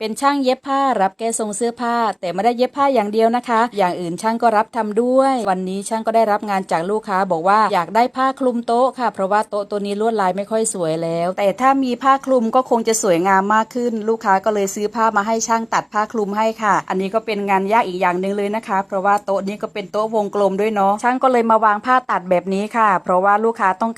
เป็นช่างเย็บผ้ารับแก้ทรงเสื้อผ้า แต่ไม่ได้เย็บผ้าอย่างเดียวนะคะ อย่างอื่นช่างก็รับทำด้วย วันนี้ช่างก็ได้รับงานจากลูกค้าบอกว่าอยากได้ผ้าคลุมโต๊ะค่ะ เพราะว่าโต๊ะตัวนี้ลวดลายไม่ค่อยสวยแล้ว แต่ถ้ามีผ้าคลุมก็คงจะสวยงามมากขึ้น ลูกค้าก็เลยซื้อผ้ามาให้ช่างตัดผ้าคลุมให้ค่ะ อันนี้ก็เป็นงานยากอีกอย่างหนึ่งเลยนะคะ เพราะว่าโต๊ะนี้ก็เป็นโต๊ะวงกลมด้วยเนาะช่างก็เลยมาวางผ้าตัดแบบนี้ค่ะ เพราะว่าลูกค้าต้อง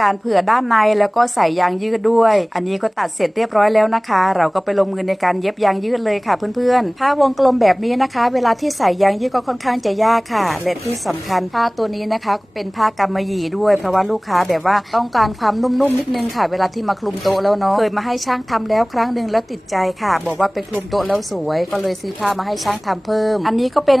การเผื่อด้านในแล้วก็ใส่ยางยืดด้วย อันนี้ก็ตัดเสร็จเรียบร้อยแล้วนะคะ เราก็ไปลงมือในการเย็บยางยืดเลยค่ะเพื่อนๆ ผ้าวงกลมแบบนี้นะคะ เวลาที่ใส่ยางยืดก็ค่อนข้างจะยากค่ะ และที่สำคัญผ้าตัวนี้นะคะ เป็นผ้ากำมะหยี่ด้วย เพราะว่าลูกค้าแบบว่าต้องการความนุ่มๆนิดนึงค่ะ เวลาที่มาคลุมโต๊ะแล้วเนาะ เคยมาให้ช่างทำแล้วครั้งหนึ่งแล้วติดใจค่ะ บอกว่าไปคลุมโต๊ะแล้วสวย ก็เลยซื้อผ้ามาให้ช่างทำเพิ่ม อันนี้ก็เป็น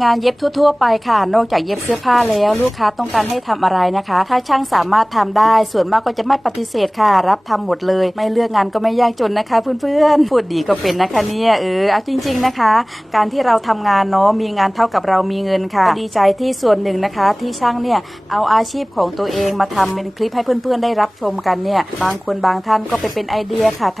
งานเย็บทั่ว ๆ ไปค่ะ นอกจากเย็บเสื้อผ้าแล้วลูกค้าต้องการให้ทำอะไรนะคะ ถ้าช่างสามารถทำได้ ส่วนมากก็จะไม่ปฏิเสธค่ะ รับทำหมดเลย ไม่เลือกงานก็ไม่ยากจนนะคะ เพื่อนๆ พูดดีก็เป็นนะคะเนี่ยเออเอาจริง ๆนะคะ การที่เราทำงานเนาะมีงานเท่ากับเรามีเงินค่ะก็ดีใจที่ส่วนหนึ่งนะคะ ที่ช่างเนี่ยเอาอาชีพของตัวเองมาทำเป็นคลิปให้เพื่อนๆได้รับชมกันเนี่ยบางคนบางท่านก็ไปเป็นไอเดียค่ะท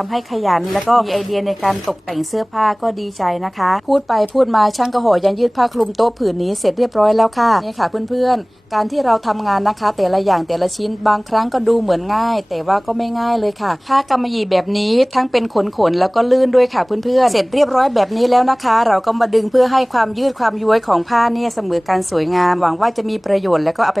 ำให้ขยัน แล้วก็มีไอเดียในการตกแต่งเสื้อผ้าก็ดีใจนะคะ พูดไปพูดมาช่างก็ห่อยันยืดผ้าคลุมโต๊ะผืนนี้เสร็จเรียบร้อยแล้วค่ะนี่ค่ะเพื่อนๆ การที่เราทำงานนะคะ แต่ละอย่างแต่ละชิ้นบางครั้งก็ดูเหมือนง่าย แต่ว่าก็ไม่ง่ายเลยค่ะผ้ากำมะหยี่แบบนี้ทั้งเป็นขนขนๆแล้วก็ลื่นด้วยค่ะเพื่อนๆเสร็จเรียบร้อยแบบนี้แล้วนะคะ เราก็มาดึงเพื่อให้ความยืดความย้วยของผ้าเนี่ยเสมอการสวยงาม หวังว่าจะมีประโยชน์แล้วก็เอาไป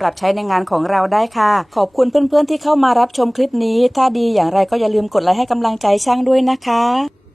ปรับใช้ในงานของเราได้ค่ะ ขอบคุณเพื่อนๆที่เข้ามารับชมคลิปนี้ ถ้าดีอย่างไรก็อย่าลืมกดไลค์ให้กำลังใจช่างด้วยนะคะ